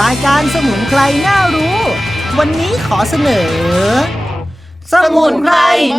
รายการสมุนไพรน่ารู้ วันนี้ขอเสนอ สมุนไพร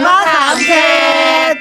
มะขามแขก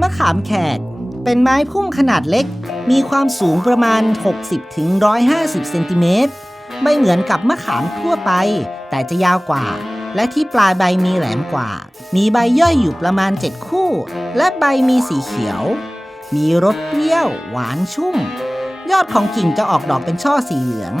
มะขามแขกเป็นไม้พุ่มขนาดเล็ก มีความสูงประมาณ 60ถึง150 เซนติเมตร ไม่เหมือนกับมะขามทั่วไป แต่จะยาวกว่า และที่ปลายใบมีแหลมกว่า มีใบย่อยอยู่ประมาณ 7 คู่ และใบมีสีเขียว มีรสเปรี้ยว หวานชุ่ม ยอดของกิ่งจะออกดอกเป็นช่อสีเหลือง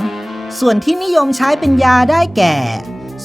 ส่วนที่นิยมใช้เป็นยาได้แก่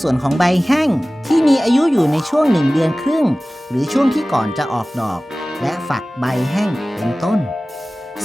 ส่วนของใบแห้งที่มีอายุอยู่ในช่วงหนึ่งเดือนครึ่ง หรือช่วงที่ก่อนจะออกดอก และฝักใบแห้งเป็นต้น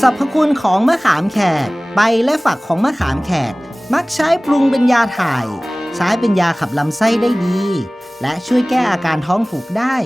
สรรพคุณของมะขามแขก ใบและฝักของมะขามแขก มักใช้ปรุงเป็นยาถ่าย ใช้เป็นยาขับลำไส้ได้ดี และช่วยแก้อาการท้องผูกได้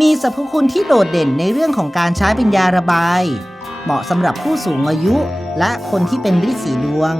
มีสรรพคุณที่โดดเด่นในเรื่องของการใช้เป็นยาระบาย เหมาะสำหรับผู้สูงอายุและคนที่เป็นฤทธิ์สีดวง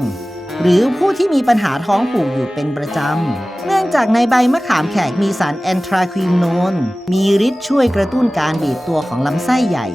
หรือผู้ที่มีปัญหาท้องผูกอยู่เป็นประจำ เนื่องจากในใบมะขามแขกมีสารแอนทราควินโนน มีฤทธิ์ช่วยกระตุ้นการบีบตัวของลำไส้ใหญ่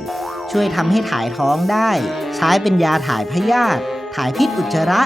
ช่วยทำให้ถ่ายท้องได้ ใช้เป็นยาถ่ายพยาธิถ่ายพิษอุจจาระ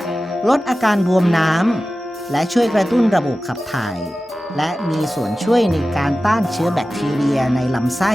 ลดอาการบวมน้ำ และช่วยกระตุ้นระบบขับถ่าย และมีส่วนช่วยในการต้านเชื้อแบคทีเรียในลำไส้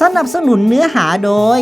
สนับสนุนเนื้อหาโดย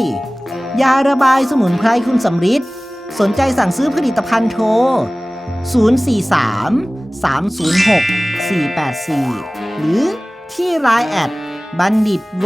ยาระบายสมุนไพรคุณสำริดสนใจสั่งซื้อผลิตภัณฑ์โทร 043 306 484 หรือที่ไลน์แอดบัณฑิตโว